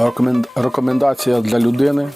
Рекомен- Рекомендація для людини,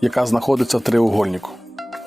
яка знаходиться в триугольнику.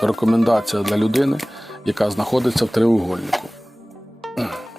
Рекомендація для людини, яка знаходиться в триугольнику.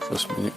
Щось мені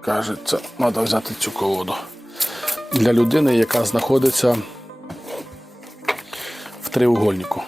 кажеться, треба взяти цю колоду. Для людини, яка знаходиться в триугольнику.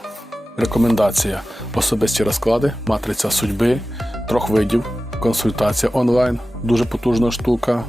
Рекомендація: особисті розклади, матриця судьби, трьох видів, консультація онлайн, дуже потужна штука,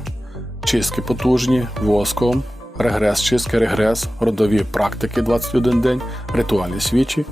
чистки потужні, воском, регрес, чистки, регрес, родові практики 21 день, ритуальні свічі,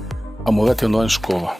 амулети онлайн школа.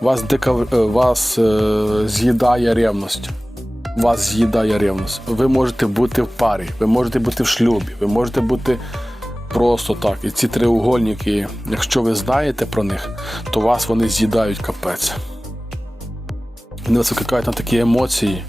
Вас, дика, е, вас е, з'їдає ревність. Вас з'їдає ревність. Ви можете бути в парі, ви можете бути в шлюбі, ви можете бути просто так. І ці треугольники, якщо ви знаєте про них, то вас вони з'їдають капець. Вони вас викликають на такі емоції.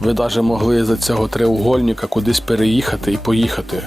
Ви навіть могли за цього треугольника кудись переїхати і поїхати.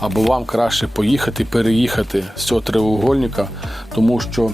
Або вам краще поїхати і переїхати з цього треугольника, тому що е,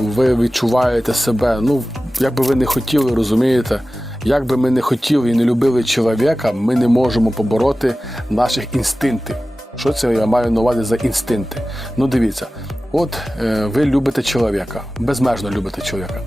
ви відчуваєте себе, ну, як би ви не хотіли, розумієте, як би ми не хотіли і не любили чоловіка, ми не можемо побороти наших інстинктів. Що це я маю на увазі за інстинкти? Ну дивіться, от е, ви любите чоловіка, безмежно любите чоловіка.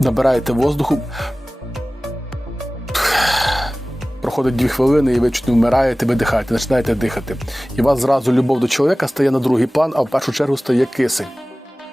Набираєте воздуху, проходить дві хвилини, і ви чуть не вмираєте, видихаєте, починаєте дихати. І у вас зразу любов до чоловіка стає на другий план, а в першу чергу стає кисень.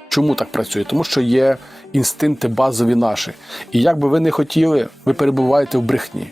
Чому так працює? Тому що є інстинкти базові наші. І як би ви не хотіли, ви перебуваєте в брехні.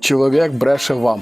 Чоловік бреше вам,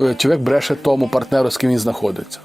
Е, чоловік бреше тому партнеру, з ким він знаходиться.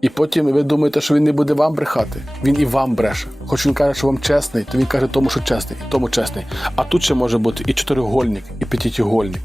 І потім ви думаєте, що він не буде вам брехати. Він і вам бреше. Хоч він каже, що вам чесний, то він каже тому, що чесний, і тому чесний. А тут ще може бути і чотиригольник, і п'ятитігольник.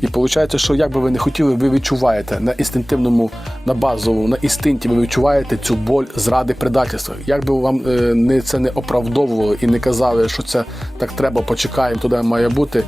І виходить, що як би ви не хотіли, ви відчуваєте на інстинктивному, на базовому, на інстинкті, ви відчуваєте цю боль зради предательства. Як би вам е, не це не оправдовували і не казали, що це так треба, почекаємо, туди має бути.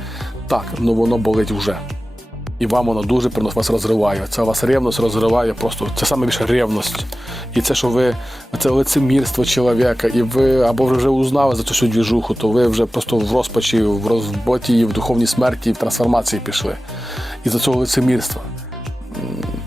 Так, ну воно болить вже. І вам воно дуже приносить, вас розриває. Це вас ревність розриває просто. Це саме більше ревність. І це, що ви це лицемірство чоловіка, і ви або ви вже узнали за цю всю двіжуху, то ви вже просто в розпачі, в розботі, в духовній смерті, в трансформації пішли. І за цього лицемірства.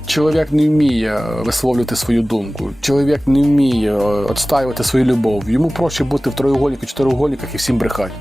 Чоловік не вміє висловлювати свою думку. Чоловік не вміє відстаювати свою любов. Йому проще бути в троєугольниках, чотириугольниках і всім брехати.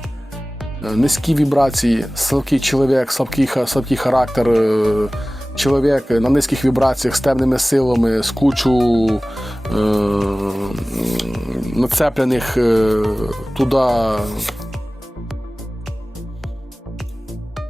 Е, Низькі вібрації, слабкий чоловік, слабкий, слабкий характер, е, чоловік на низьких вібраціях з темними силами, з кучу е, нацеплених е, туди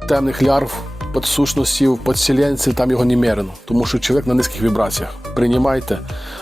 темних лярв, підсушностів, підселенців, там його немерено, тому що чоловік на низьких вібраціях. Приймайте,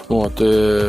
от, е,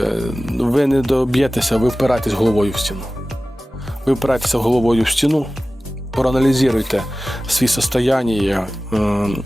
ви не доб'єтеся, ви впираєтесь головою в стіну. Ви впираєтеся головою в стіну, проаналізуйте свої состояння, е,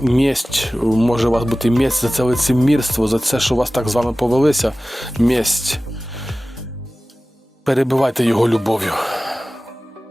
месть, може у вас бути месть за це лицемірство, за це, що вас так з вами повелися, месть. Перебивайте його любов'ю.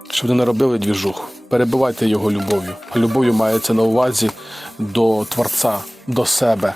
Щоб не робили двіжух. Перебивайте його любов'ю. Любов'ю мається на увазі до Творця, до себе,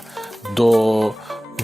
до,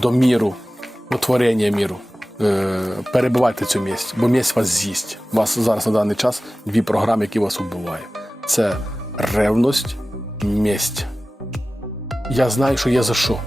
до міру, до творення міру. Е, перебивайте цю місць, бо місць вас з'їсть. У вас зараз на даний час дві програми, які вас вбивають. Це ревність, місць. Я знаю, що є за що.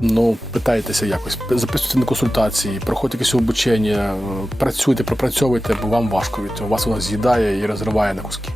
Ну, питайтеся якось, записуйте на консультації, проходьте якесь обучення, е, працюйте, пропрацьовуйте, бо вам важко від цього. Вас воно з'їдає і розриває на куски.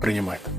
Приймайте.